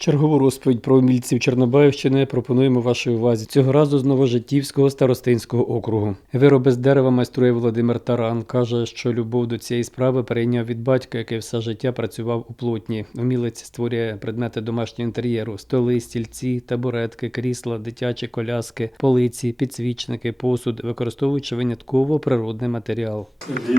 Чергову розповідь про умільців Чорнобаївщини пропонуємо вашій увазі. Цього разу з Новожиттівського старостинського округу. Вироби з дерева майструє Володимир Таран. Каже, що любов до цієї справи перейняв від батька, який все життя працював у плотні. Умілець створює предмети домашнього інтер'єру: столи, стільці, табуретки, крісла, дитячі коляски, полиці, підсвічники, посуд, використовуючи винятково природний матеріал. Тоді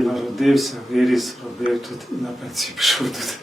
народився, виріс, робив тут на пенсію пішов тут.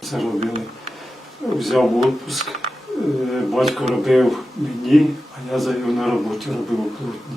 Це робили. Взяв відпуск. Е, Батько робив мені, а я за його на роботі робив у плотні.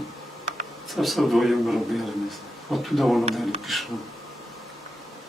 Це все вдвоєм ми робили. знаю. Оттуда воно далі пішло.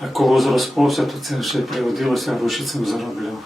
А кого зрозпався, то це ще пригодилося, гроші цим заробляв.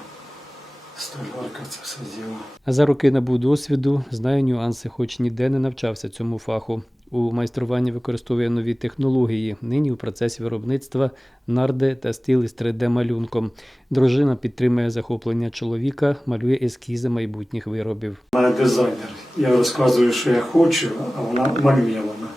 Столярка це все діло. За роки набув досвіду, знає нюанси, хоч ніде не навчався цьому фаху. У майструванні використовує нові технології. Нині у процесі виробництва нарди та стіл із 3D-малюнком. Дружина підтримує захоплення чоловіка, малює ескізи майбутніх виробів. У мене дизайнер. Я розказую, що я хочу, а вона малює вона.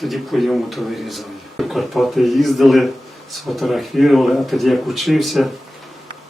Тоді по йому то вирізаю. Карпати їздили, сфотографували, а тоді як учився,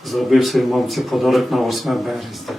зробив своїй мамці подарок на 8 березня.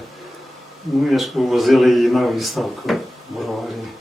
Ну, я ж возили її на виставку в Броварі.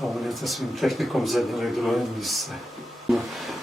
Там вони це своїм техніком зайняли друге місце.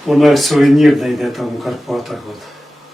Воно як сувенір не йде там у Карпатах. От.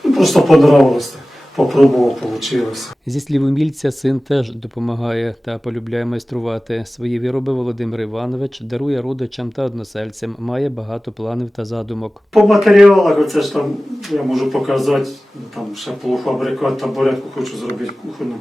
Ну, просто так. Попробував, вийшло. Зі слів умільця, син теж допомагає та полюбляє майструвати. Свої вироби Володимир Іванович дарує родичам та односельцям, має багато планів та задумок. По матеріалах, оце ж там я можу показати, ну, там ще полуфабрикат, табуретку хочу зробити кухонну.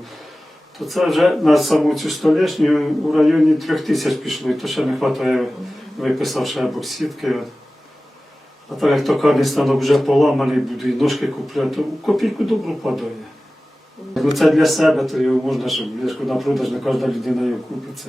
То це вже на саму цю столішню у районі трьох тисяч пішло, і то ще не вистачає, виписав ще боксітки. от. А так як то карний станок вже поламаний, буду і ножки купляти, то копійку добру падає. Ну це для себе, то його можна, щоб я на продаж не кожна людина його купить.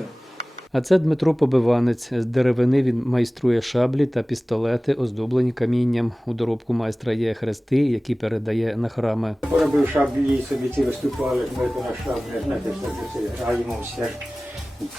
А це Дмитро Побиванець. З деревини він майструє шаблі та пістолети, оздоблені камінням. У доробку майстра є хрести, які передає на храми. Поробив шаблі, собі ці виступали, на шаблі, знаєте, що це граємося.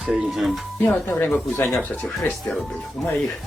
Цей, е, Я одне время зайнявся ці хрести робив. У мене їх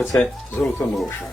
оце золотоноша.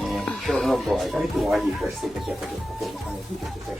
Е, Чорнобай, ритуальні хрести я таких потім пам'ятаю, це теж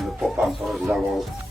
ну, попам роздавав.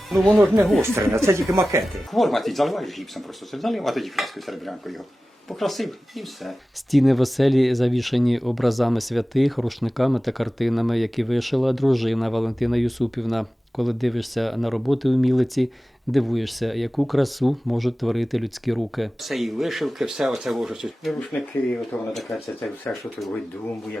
Ну воно ж не гострене, це тільки макети. Форма ти заливаєш гіпсом просто, це залив, а тоді краскою серебрянкою. Покрасив і все. Стіни в оселі завішані образами святих, рушниками та картинами, які вишила дружина Валентина Юсупівна. Коли дивишся на роботи умілиці, дивуєшся, яку красу можуть творити людські руки. Все і вишивки, все оце ложиться. Рушники, ото вона така, це, це все, що ти видумує,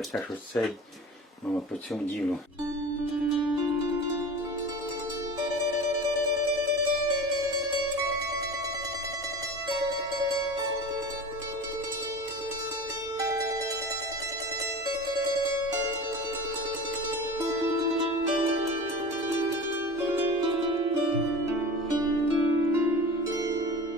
все, що це ну, по цьому ділу.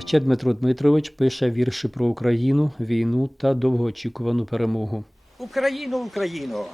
А ще Дмитро Дмитрович пише вірші про Україну, війну та довгоочікувану перемогу. Україно, Україно,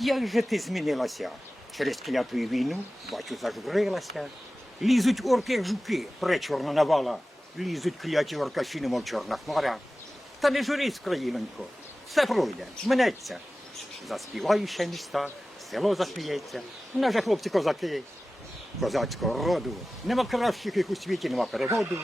як же ти змінилася? Через кляту війну, бачу, зажурилася. Лізуть орки, як жуки, пречорна навала. Лізуть кляті оркаші, немов чорна хмара. Та не журись, країнонько, все пройде, минеться. Заспіваю ще міста, село засміється. Наже хлопці козаки, козацького роду. Нема кращих їх у світі, нема переводу.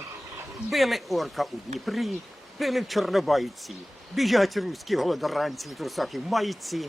Били орка у Дніпрі, били в Чорнобайці, біжать руські голодоранці в трусах і в майці.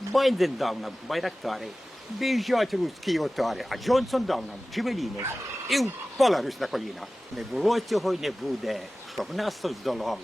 Байден дав нам байрактари, біжать руські отари, а Джонсон дав нам джевеліни. І впала Русь на коліна. Не було цього й не буде, щоб нас хтось здолав.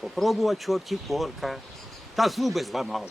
Попробував чортів орка, та зуби зламав.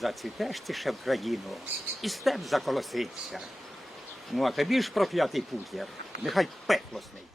Зацвітеш ти ще в країну, і степ заколоситься. Ну а тобі ж проклятий путір, нехай пекло снить.